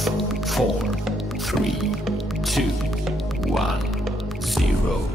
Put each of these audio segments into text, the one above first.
5, 4, 3, 2, 1, 0.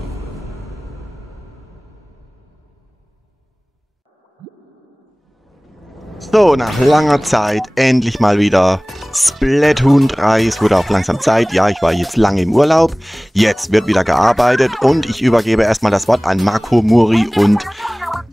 So, nach langer Zeit endlich mal wieder Splatoon 3. Es wurde auch langsam Zeit. Ja, ich war jetzt lange im Urlaub. Jetzt wird wieder gearbeitet und ich übergebe erstmal das Wort an Marco Muri und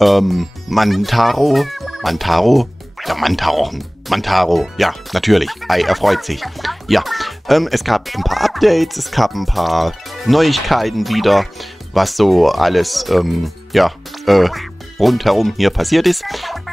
ähm, Mantaro. Mantaro? Ja, Mantaro. Mantaro. Ja, natürlich. Ei, er freut sich. Ja, ähm, es gab ein paar Updates, es gab ein paar Neuigkeiten wieder, was so alles, ähm, ja, äh, rundherum hier passiert ist.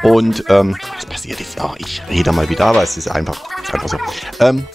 Und ähm, was passiert ist, ja, ich rede mal wieder, aber es ist einfach, ist einfach so. Ähm,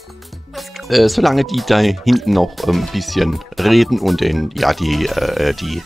äh, solange die da hinten noch ein bisschen reden und den, ja, die, äh, die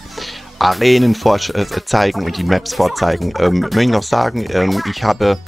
Arenen vorzeigen und die Maps vorzeigen, ähm, möchte ich noch sagen, ähm, ich habe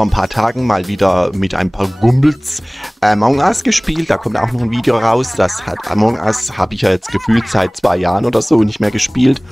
vor ein paar Tagen mal wieder mit ein paar Gumbels Among Us gespielt. Da kommt auch noch ein Video raus. Das hat Among Us, habe ich ja jetzt gefühlt seit zwei Jahren oder so nicht mehr gespielt.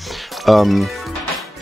Ähm,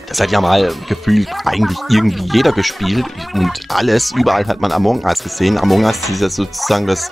das hat ja mal gefühlt eigentlich irgendwie jeder gespielt und alles, überall hat man Among Us gesehen. Among Us ist ja sozusagen das,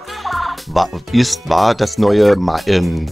war, ist, war das neue, ähm, ähm,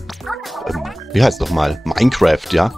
wie heißt es nochmal, Minecraft, ja.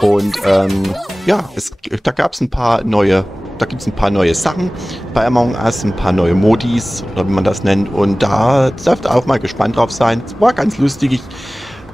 Und ähm, ja, es, da gab es ein paar neue, da gibt es ein paar neue Sachen bei Among Us, ein paar neue Modis, oder wie man das nennt. Und da dürft ihr auch mal gespannt drauf sein. Es war ganz lustig. Ich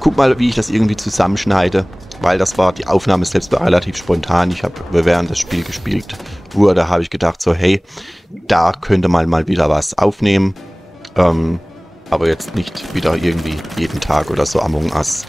guck mal, wie ich das irgendwie zusammenschneide weil das war, die Aufnahme selbst war relativ spontan. Ich habe, während das Spiel gespielt wurde, habe ich gedacht so, hey, da könnte man mal wieder was aufnehmen. Ähm, aber jetzt nicht wieder irgendwie jeden Tag oder so Among Us.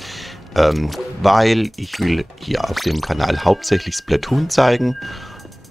Ähm, weil ich will hier auf dem Kanal hauptsächlich Splatoon zeigen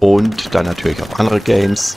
und dann natürlich auch andere Games.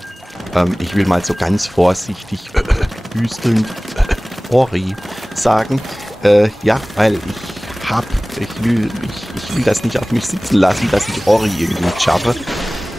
Ähm, ich will mal so ganz vorsichtig äh, hüstelnd äh, Ori sagen. Äh, ja, weil ich hab. Ich will, ich, ich will das nicht auf mich sitzen lassen, dass ich Ori irgendwie schaffe.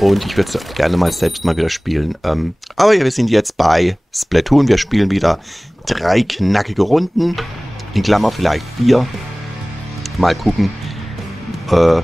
Und ich würde es gerne mal selbst mal wieder spielen. Ähm, aber ja, wir sind jetzt bei Splatoon. Wir spielen wieder drei knackige Runden. In Klammer vielleicht vier. Mal gucken, äh,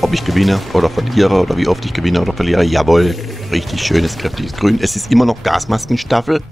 ob ich gewinne oder verliere oder wie oft ich gewinne oder verliere. Jawohl, richtig schönes, kräftiges Grün. Es ist immer noch Gasmaskenstaffel.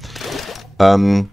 Ähm,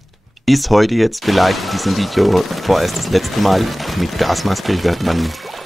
ist heute jetzt vielleicht in diesem Video vorerst das letzte Mal mit Gasmaske. Ich werde mein,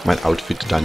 mein Outfit dann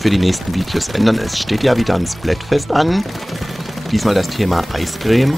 für die nächsten Videos ändern. Es steht ja wieder ein Splatfest an. Diesmal das Thema Eiscreme.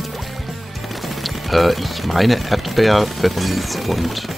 Äh, ich meine Erdbeer, Pfefferminz und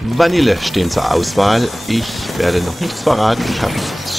Vanille stehen zur Auswahl. Ich werde noch nichts verraten. Ich habe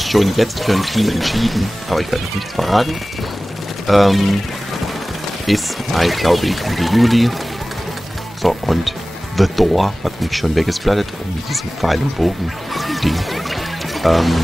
schon jetzt für ein Team entschieden, aber ich werde noch nichts verraten. Ähm, ist Mai, glaube ich, Ende Juli. So, und The Door hat mich schon weggesplattet um diesen Pfeil und Bogen Ding. Ähm,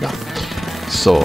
ja. So.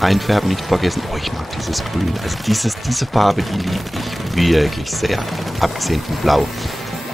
Einfärben nicht vergessen. Oh, ich mag dieses Grün. Also dieses, diese Farbe, die liebe ich wirklich sehr. Abgesehen von Blau.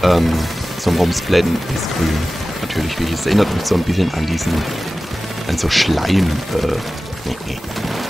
Ähm, zum Rumsplatten ist grün. Natürlich, wie es erinnert mich so ein bisschen an diesen, an so Schleim. Äh, nee, nee.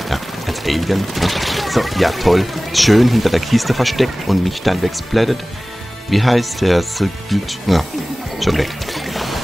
Ja, als Alien. Ne? So, ja toll. Schön hinter der Kiste versteckt und nicht dann wegsplattet. Wie heißt der? Ja, schon weg.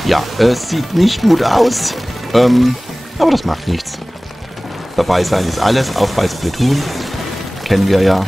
Ja, es sieht nicht gut aus. Ähm, aber das macht nichts. Dabei sein ist alles, auch bei Splatoon. Kennen wir ja.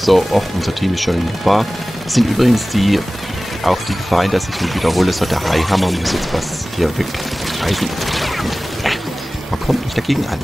So, auch unser Team ist schon in Gefahr. Das sind übrigens die, auch die Gefahren, dass ich mich wiederhole. So, der Reihammer muss jetzt was hier wegreißen. Man kommt nicht dagegen an.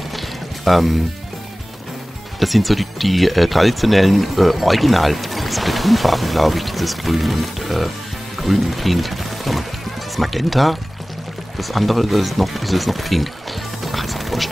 Ähm, das sind so die, die äh, traditionellen äh, Original Splatoon-Farben, glaube ich, dieses Grün und äh, Grün und Pink. Das Magenta. Das andere, das ist noch, das ist noch Pink. Ach, ist auch wurscht.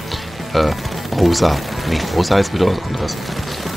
Äh, Rosa. Nee, Rosa ist wieder was anderes.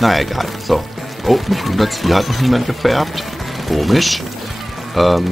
Na egal. So. Oh, mich wundert hier hat noch niemand gefärbt. Komisch. Ähm,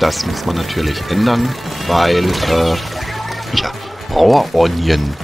das muss man natürlich ändern, weil, äh, ja, Power Onion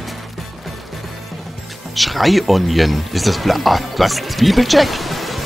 Schrei Onion. Ist das Bla ah, was? Zwiebelcheck?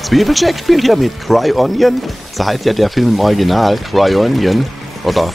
Zwiebelcheck spielt hier mit. Cry Onion? So heißt ja der Film im Original. Cry Onion. Oder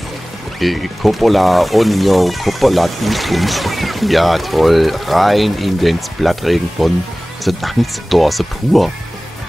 äh, Coppola Onio. Coppola Dingsbums. Ja, toll. Rein in den Blattregen von The Angstdorse pur.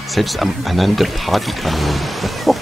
Selbst am ernannte Partykanonen.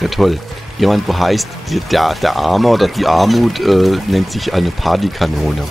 ja, toll. Jemand, wo heißt, der, der Arme oder die Armut äh, nennt sich eine Partykanone.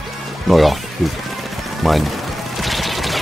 Naja, gut. Mein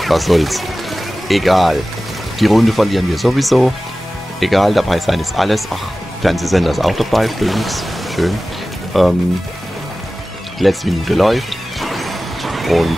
was soll's. Egal. Die Runde verlieren wir sowieso. Egal, dabei sein ist alles. Ach, Fernsehsender ist auch dabei, Phoenix. Schön. Ähm, die letzte Minute läuft. Und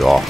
ja.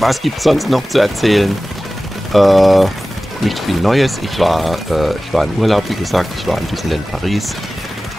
Was gibt es sonst noch zu erzählen? Äh, nicht viel Neues. Ich war, äh, ich war im Urlaub, wie gesagt. Ich war in Disneyland Paris.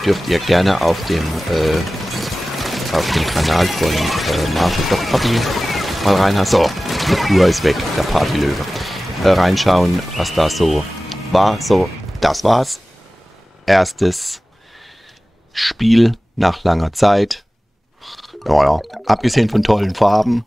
Dürft ihr gerne auf dem, äh, auf dem Kanal von äh, Marshall Dog Party mal reinhauen. So, die Tour ist weg, der Partylöwe. Äh, reinschauen, was da so war. So, das war's. Erstes Spiel nach langer Zeit. Naja, abgesehen von tollen Farben.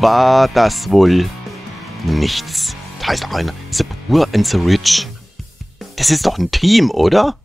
War das wohl nichts. Da heißt auch einer The Poor and the Rich. Das ist doch ein Team, oder?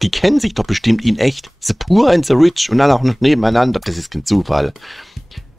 Die kennen sich doch bestimmt in echt. The Poor and the Rich und dann auch noch nebeneinander. Das ist kein Zufall.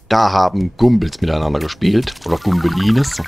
Da haben Gumbels miteinander gespielt. Oder Gumbelines.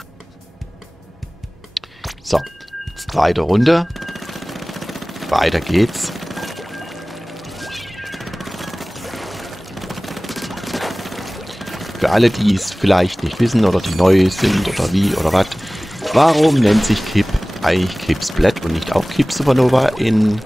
So, zweite Runde. Weiter geht's. Für alle, die es vielleicht nicht wissen oder die neu sind oder wie oder was. Warum nennt sich Kip eigentlich Kip Splat und nicht auch Kip Supernova in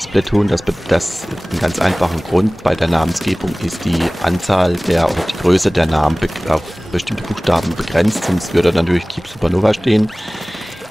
Splatoon? Das, das einen ganz einfachen Grund bei der Namensgebung ist die Anzahl der oder die Größe der Namen auf bestimmte Buchstaben begrenzt, sonst würde natürlich Keep Supernova stehen.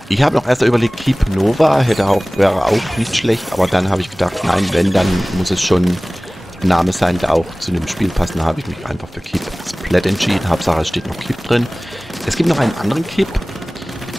Ich habe noch erst überlegt, Keep Nova hätte auch, wäre auch nicht schlecht, aber dann habe ich gedacht, nein, wenn, dann muss es schon Name sein, der auch zu dem Spiel passt. Dann habe ich mich einfach für Keep Splat entschieden. Hauptsache, es steht noch Keep drin. Es gibt noch einen anderen Keep,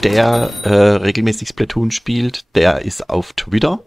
der äh, regelmäßig Splatoon spielt. Der ist auf Twitter.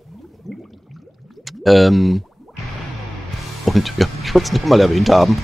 Ähm, und ja, ich wollte es nochmal erwähnt haben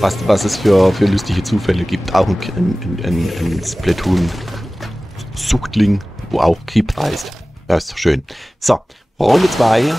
was, was es für, für lustige Zufälle gibt. Auch ein, ein, ein, ein Splatoon-Suchtling, wo auch Keep heißt. Das ist schön. So, Runde 2.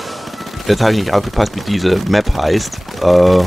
Jetzt habe ich nicht aufgepasst, wie diese Map heißt. Äh,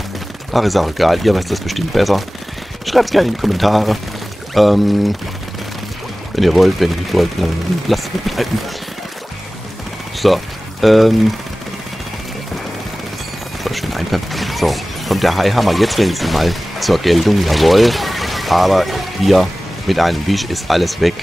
ach, ist auch egal. Ihr weißt das bestimmt besser. Schreibt es gerne in die Kommentare. Ähm, wenn ihr wollt, wenn ihr nicht wollt, dann lasst es bleiben. So, ähm, voll schön einpämpfen. So, kommt der Highhammer jetzt wenigstens mal zur Geltung, jawohl. Aber hier mit einem Wisch ist alles weg.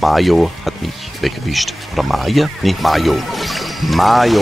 Mario hat mich weggewischt. Oder Mario? Nicht Mario. Mario.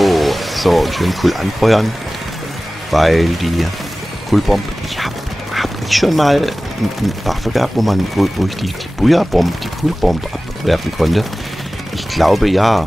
So, schön cool anfeuern. Weil die Coolbomb... Ich hab, hab ich schon mal eine Waffe gehabt, wo man, wo, wo ich die, die Booyah-Bomb, die Coolbomb abwerfen konnte. Ich glaube ja.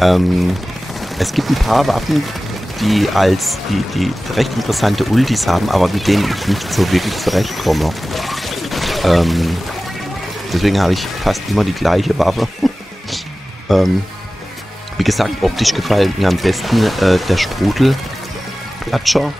Ähm, es gibt ein paar Waffen, die als die, die recht interessante Ultis haben, aber mit denen ich nicht so wirklich zurechtkomme. Ähm, deswegen habe ich fast immer die gleiche Waffe. ähm, wie gesagt, optisch gefallen mir am besten äh, der Sprudelplatscher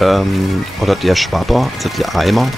ähm, oder der Schwabber, also der Eimer.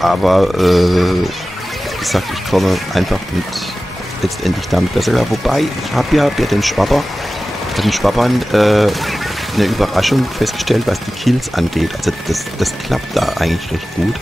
Aber äh, wie gesagt, ich komme einfach mit letztendlich damit besser klar. Wobei, ich habe ja bei den Schwabber den Schwabbern äh, eine Überraschung festgestellt, was die Kills angeht. Also das, das klappt da eigentlich recht gut.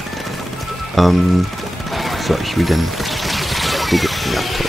Ähm, so, ich will den... Ja, toll.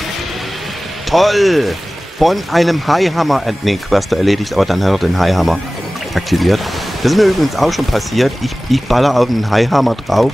Toll! Von einem Highhammer... Äh, nee, Quester erledigt, aber dann hat er den Highhammer aktiviert. Das ist mir übrigens auch schon passiert. Ich, ich baller auf einen Highhammer drauf,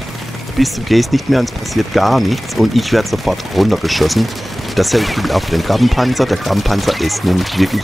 bis du gehst nicht mehr und es passiert gar nichts und ich werde sofort runtergeschossen. Dasselbe gilt auch für den Krabbenpanzer. Der Krabbenpanzer ist nämlich wirklich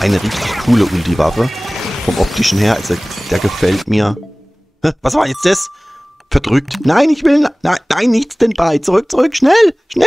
eine richtig coole Ulti-Waffe. Vom optischen her, also der gefällt mir. Was war jetzt das? Verdrückt. Nein, ich will... Nein, nein, nichts denn bei. Zurück, zurück, schnell, schnell.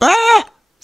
Ah!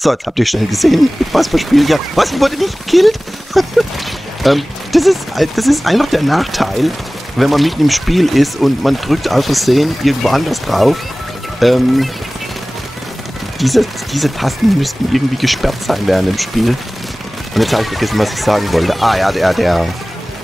So, jetzt habt ihr schnell gesehen, was für Spiel. Ja, was, ich wurde nicht gekillt? ähm, das, ist, das ist einfach der Nachteil, wenn man mitten im Spiel ist und man drückt aus Versehen irgendwo anders drauf. Ähm, diese, diese Tasten müssten irgendwie gesperrt sein während dem Spiel. Und jetzt habe ich vergessen, was ich sagen wollte. Ah ja, der, der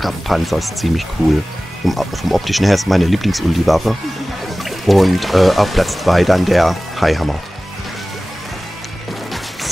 Krabbenpanzer ist ziemlich cool. Vom, vom optischen her ist meine Lieblings-Ulti-Waffe. Und äh, auf Platz 2 dann der Highhammer.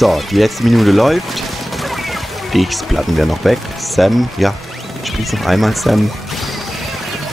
So, die letzte Minute läuft. X platten wir noch weg. Sam, ja, spielst noch einmal, Sam.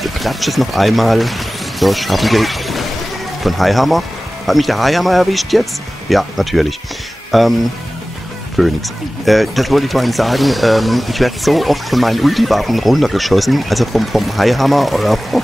Du klatschst noch einmal. So, schaffen wir von Highhammer. Hat mich der Highhammer erwischt jetzt? Ja, natürlich. Ähm, Phoenix. Äh, das wollte ich vorhin sagen. Ähm, ich werde so oft von meinen Ulti-Waffen runtergeschossen, also vom, vom Highhammer oder vom,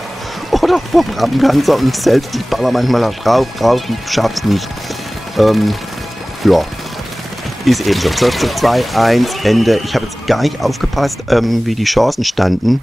oder vom Rampenganzer und selbst ich baller manchmal da drauf, drauf und schaff's nicht. Ähm, ja, ist eben so. So, so 2, 1, Ende. Ich habe jetzt gar nicht aufgepasst, ähm, wie die Chancen standen.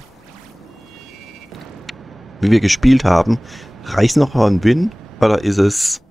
Wie wir gespielt haben. Reicht noch ein Win? Oder ist es...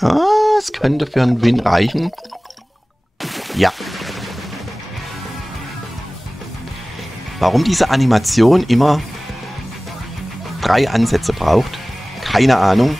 Ah, es könnte für einen Win reichen. Ja. Warum diese Animation immer drei Ansätze braucht, keine Ahnung.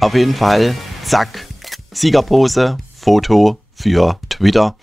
Auf jeden Fall, zack, Siegerpose, Foto für Twitter.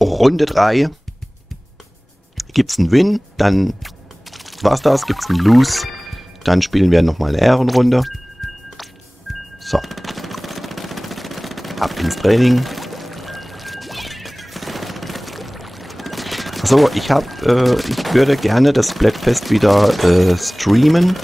Runde 3 gibt es einen Win, dann war's das, gibt es einen Lose, dann spielen wir nochmal eine Ehrenrunde. So. Ab ins Training. So, ich habe, äh, ich würde gerne das Splatfest wieder äh, streamen.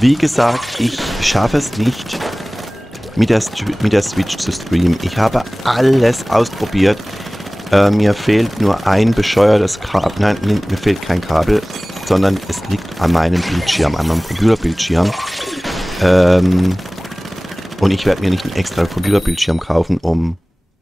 Wie gesagt, ich schaffe es nicht, mit der, mit der Switch zu streamen. Ich habe alles ausprobiert. Äh, mir fehlt nur ein bescheuertes Kabel. Nein, mir fehlt kein Kabel, sondern es liegt an meinem Bildschirm, an meinem Computerbildschirm. Ähm, und ich werde mir nicht einen extra Computerbildschirm kaufen, um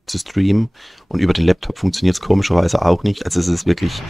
zu streamen. Und über den Laptop funktioniert es komischerweise auch nicht. Also es ist wirklich,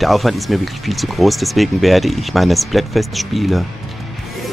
der Aufwand ist mir wirklich viel zu groß. Deswegen werde ich meine Splatfest-Spiele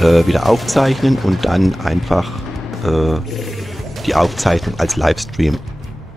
äh, wieder aufzeichnen und dann einfach äh, die Aufzeichnung als Livestream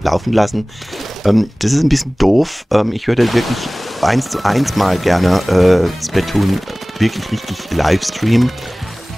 laufen lassen. Ähm, das ist ein bisschen doof. Ähm, ich würde wirklich eins zu eins mal gerne äh, Splatoon wirklich richtig Livestream,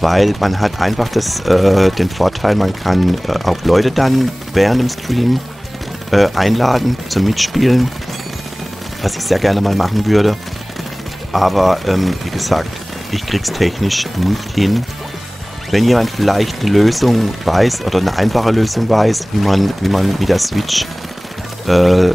weil man hat einfach das, äh, den Vorteil, man kann äh, auch Leute dann während dem Stream äh, einladen zum Mitspielen, was ich sehr gerne mal machen würde. Aber ähm, wie gesagt, ich krieg's technisch nicht hin. Wenn jemand vielleicht eine Lösung weiß oder eine einfache Lösung weiß, wie man, wie man mit der Switch äh,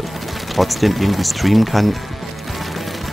trotzdem irgendwie streamen kann,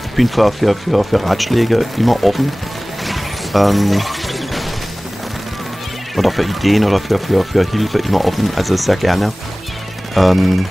ich bin für, für, für, für Ratschläge immer offen. Ähm, oder für Ideen oder für, für, für Hilfe immer offen, also sehr gerne. Ähm,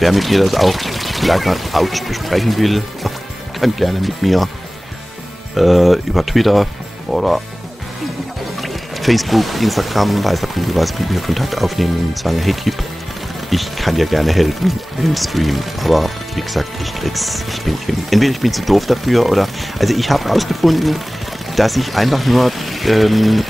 wer mit mir das auch vielleicht mal Ouch besprechen will, kann gerne mit mir äh, über Twitter oder Facebook, Instagram, weiß der Kugel was, mit mir Kontakt aufnehmen und sagen, hey Kip, ich kann dir gerne helfen im Stream. Aber wie gesagt, ich krieg's, ich bin, bin entweder ich bin zu doof dafür oder, also ich habe rausgefunden, dass ich einfach nur ähm,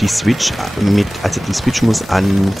die Switch mit, also die Switch muss an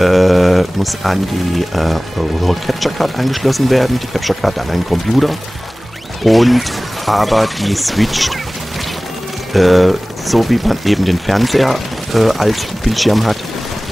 äh, muss an die äh, Capture Card angeschlossen werden, die Capture Card an einen Computer und aber die Switch äh, so wie man eben den Fernseher äh, als Bildschirm hat,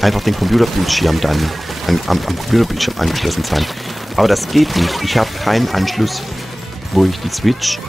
einfach den Computerbildschirm dann an, am, am Computerbildschirm angeschlossen sein. Aber das geht nicht. Ich habe keinen Anschluss, wo ich die Switch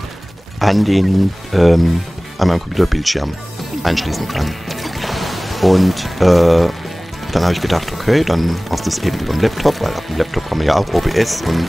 an den ähm, an meinem Computerbildschirm anschließen kann. Und äh, dann habe ich gedacht, okay, dann machst du es eben über den Laptop, weil auf dem Laptop kann man ja auch OBS und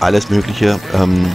alles mögliche. Ähm,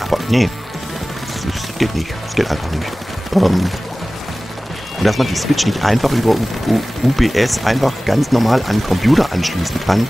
aber nee, das geht nicht. Das geht einfach nicht. Ähm, und dass man die Switch nicht einfach über U UBS einfach ganz normal an den Computer anschließen kann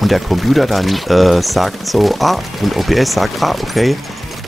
und der Computer dann äh, sagt so, ah, und OBS sagt, ah, okay,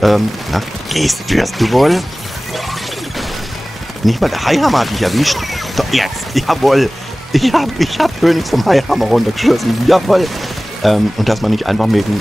ähm, na, gehst, wirst du wohl? Nicht mal der Highhammer hat dich erwischt. Doch jetzt, jawohl. Ich hab, ich hab Phoenix vom Highhammer runtergeschossen, jawohl. Ähm, und dass man nicht einfach mit dem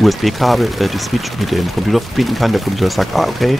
USB-Kabel äh, die Switch mit dem Computer verbinden kann. Der Computer sagt, ah, okay,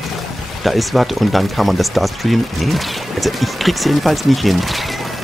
da ist was und dann kann man das da streamen. Nee, also ich krieg's jedenfalls nicht hin.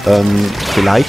Ähm, vielleicht,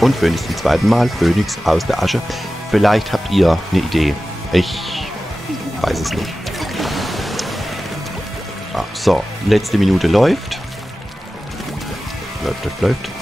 und Phoenix zum zweiten Mal, Phoenix aus der Asche, vielleicht habt ihr eine Idee. Ich weiß es nicht. Ah, so, letzte Minute läuft. Läuft, läuft, läuft.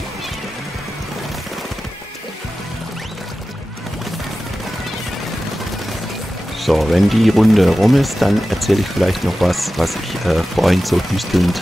So, wenn die Runde rum ist, dann erzähle ich vielleicht noch was, was ich äh, vorhin so düstelnd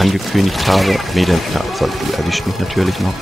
angekündigt habe. Medem, ja, soll, die erwischt mich natürlich noch.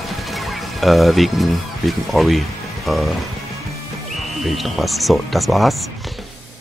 Äh, wegen, wegen Ori. Äh, will ich noch was. So, das war's.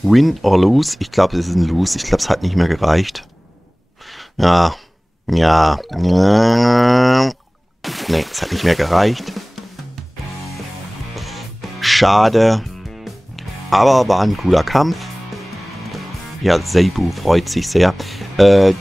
Win or lose. Ich glaube, es ist ein Lose. Ich glaube, es hat nicht mehr gereicht. Ja, ja, ja. Ne, es hat nicht mehr gereicht. Schade. Aber war ein cooler Kampf. Ja, Seibu freut sich sehr. Äh,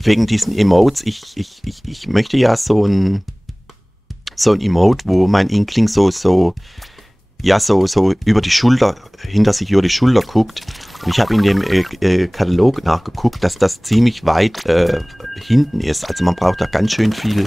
wegen diesen Emotes. Ich, ich, ich, ich möchte ja so ein so ein Emote, wo mein Inkling so, so, ja, so, so über die Schulter, hinter sich über die Schulter guckt. Und ich habe in dem äh, äh, Katalog nachgeguckt, dass das ziemlich weit äh, hinten ist. Also man braucht da ganz schön viel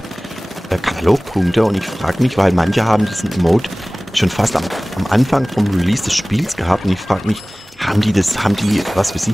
äh, Katalogpunkte. Und ich frage mich, weil manche haben diesen Emote schon fast am, am Anfang vom Release des Spiels gehabt. Und ich frage mich, haben die das, haben die, was für sie,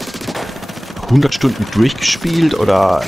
100 Stunden durchgespielt oder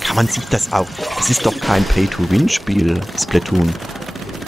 kann man sich das auch... Es ist doch kein Pay-to-Win-Spiel, Splatoon.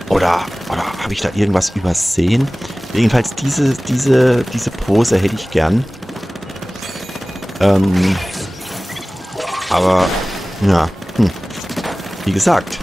Oder, oder habe ich da irgendwas übersehen? Jedenfalls diese, diese, diese Pose hätte ich gern. Ähm, aber, ja, hm. wie gesagt,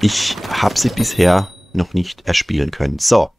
ich habe sie bisher noch nicht erspielen können. So,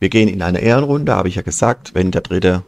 wir gehen in eine Ehrenrunde, habe ich ja gesagt, wenn der dritte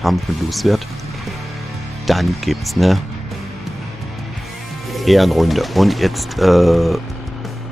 Kampf los wird, dann gibt es eine Ehrenrunde. Und jetzt äh,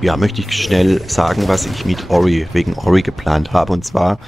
ja, möchte ich schnell sagen, was ich mit Ori, wegen Ori geplant habe. Und zwar,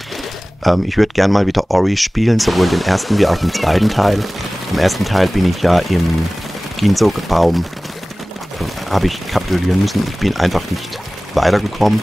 ähm, ich würde gerne mal wieder Ori spielen, sowohl den ersten wie auch den zweiten Teil. Im ersten Teil bin ich ja im Ginso-Baum, habe ich kapitulieren müssen. Ich bin einfach nicht weitergekommen.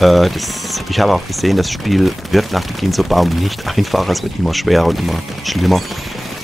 Äh, das, ich habe auch gesehen, das Spiel wird nach dem Ginso-Baum nicht einfacher, es wird immer schwerer und immer schlimmer.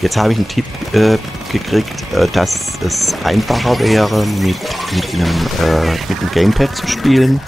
Jetzt habe ich einen Tipp äh, gekriegt, äh, dass es einfacher wäre, mit, mit, einem, äh, mit einem Gamepad zu spielen,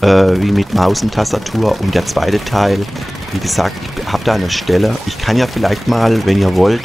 äh, wie mit Maus und Tastatur. Und der zweite Teil, wie gesagt, ich habe da eine Stelle. Ich kann ja vielleicht mal, wenn ihr wollt,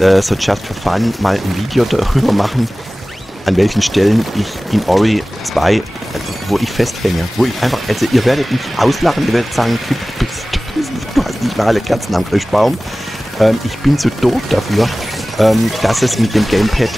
äh, so just for fun, mal ein Video darüber machen, an welchen Stellen ich in Ori 2, also wo ich festhänge, wo ich einfach, also ihr werdet mich auslachen, ihr werdet sagen, du, bist, du hast nicht mal alle Kerzen am Christbaum. Ähm, ich bin zu doof dafür, ähm, dass es mit dem Gamepad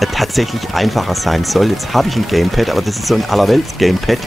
äh, tatsächlich einfacher sein soll. Jetzt habe ich ein Gamepad, aber das ist so ein allerwelts-Gamepad,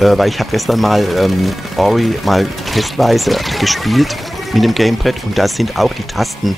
äh, weil ich habe gestern mal ähm, Ori mal testweise gespielt mit dem Gamepad und da sind auch die Tasten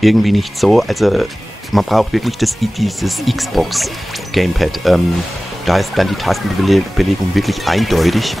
irgendwie nicht so. Also man braucht wirklich das, dieses Xbox Gamepad. Ähm, da ist dann die Tastenbelegung wirklich eindeutig.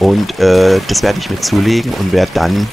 Und äh, das werde ich mir zulegen und werde dann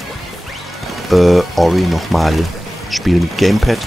äh, Ori nochmal spielen mit Gamepad.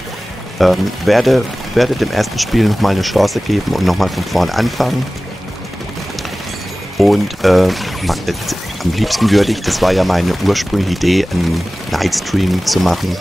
Ähm, werde, werde dem ersten Spiel nochmal eine Chance geben und nochmal von vorn anfangen. Und äh, am liebsten würde ich, das war ja meine ursprüngliche Idee, einen Nightstream zu machen.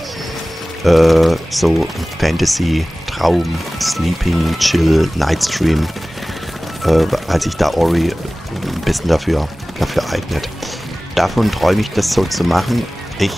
Äh, so Fantasy, Traum, Sleeping, Chill, Nightstream. Äh, als sich da Ori ein bisschen dafür, dafür eignet. Davon träume ich das so zu machen. Ich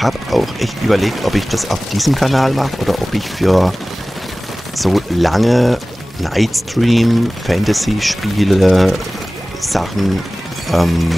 habe auch echt überlegt, ob ich das auf diesem Kanal mache oder ob ich für so lange Nightstream, Fantasy-Spiele, Sachen, ähm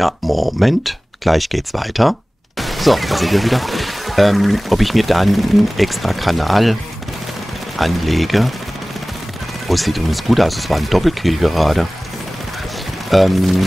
ja, Moment, gleich geht's weiter. So, da sind wir wieder. Ähm, ob ich mir dann einen extra Kanal anlege. Oh, sieht übrigens gut aus. Es war ein Doppelkill gerade. Ähm,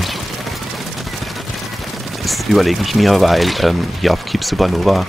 das überlege ich mir, weil ähm, hier auf Keep Supernova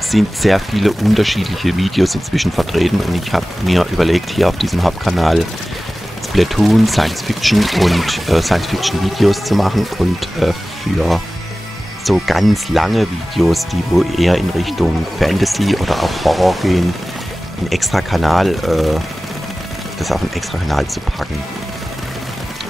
sind sehr viele unterschiedliche Videos inzwischen vertreten und ich habe mir überlegt, hier auf diesem Hauptkanal Splatoon, Science Fiction und äh, Science Fiction Videos zu machen und äh, für so ganz lange Videos, die wo eher in Richtung Fantasy oder auch Horror gehen, einen extra Kanal, äh, das auf einen extra Kanal zu packen.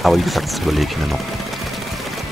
Aber wie gesagt, das überlege ich mir noch.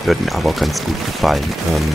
Würde mir aber ganz gut gefallen. Ähm,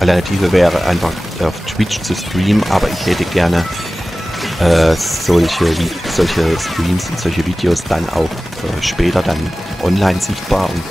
Alternative wäre einfach auf Twitch zu streamen, aber ich hätte gerne äh, solche, solche Streams und solche Videos dann auch äh, später dann online sichtbar und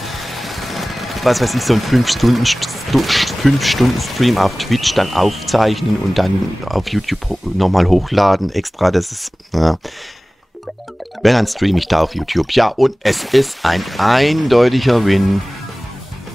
was weiß ich, so ein 5 Stunden, 5 Stunden Stream auf Twitch dann aufzeichnen und dann auf YouTube nochmal hochladen extra, das ist, ja, wenn, dann streame ich da auf YouTube. Ja, und es ist ein eindeutiger Win.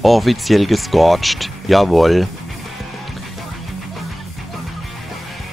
Offiziell gescorcht. Jawohl.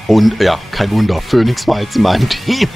Und ja, kein Wunder, Phoenix war jetzt in meinem Team.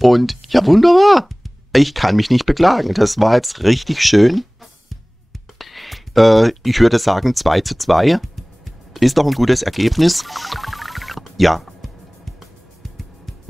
und ja, wunderbar. Ich kann mich nicht beklagen. Das war jetzt richtig schön. Äh, ich würde sagen 2 zu 2. Ist doch ein gutes Ergebnis. Ja,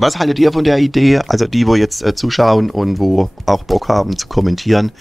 was haltet ihr von der Idee? Also die, wo jetzt äh, zuschauen und wo auch Bock haben zu kommentieren.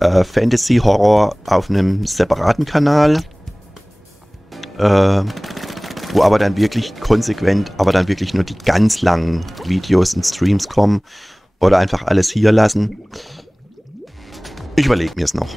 Äh, Fantasy Horror auf einem separaten Kanal. Äh, wo aber dann wirklich konsequent, aber dann wirklich nur die ganz langen Videos und Streams kommen. Oder einfach alles hier lassen. Ich überlege mir es noch.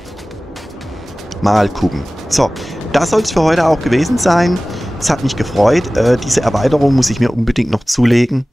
Mal gucken. So, das soll es für heute auch gewesen sein. Es hat mich gefreut. Äh, diese Erweiterung muss ich mir unbedingt noch zulegen.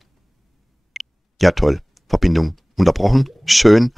Ja, toll. Verbindung unterbrochen. Schön.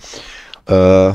Äh,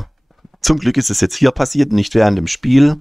zum Glück ist es jetzt hier passiert, nicht während dem Spiel.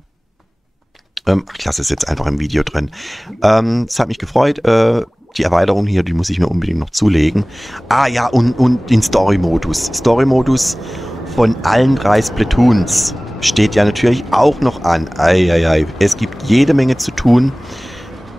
Ähm, ich lasse es jetzt einfach im Video drin. Ähm, es hat mich gefreut. Äh, die Erweiterung hier, die muss ich mir unbedingt noch zulegen. Ah ja, und, und den Story-Modus. Story-Modus von allen drei Splatoons steht ja natürlich auch noch an. Eieiei, es gibt jede Menge zu tun.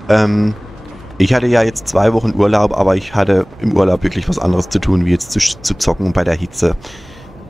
Ähm, ich hatte ja jetzt zwei Wochen Urlaub, aber ich hatte im Urlaub wirklich was anderes zu tun, wie jetzt zu, zu zocken bei der Hitze.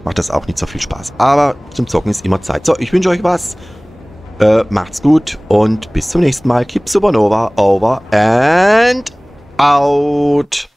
Macht das auch nicht so viel Spaß. Aber zum Zocken ist immer Zeit. So, ich wünsche euch was. Äh, macht's gut und bis zum nächsten Mal. Keep Supernova over and out.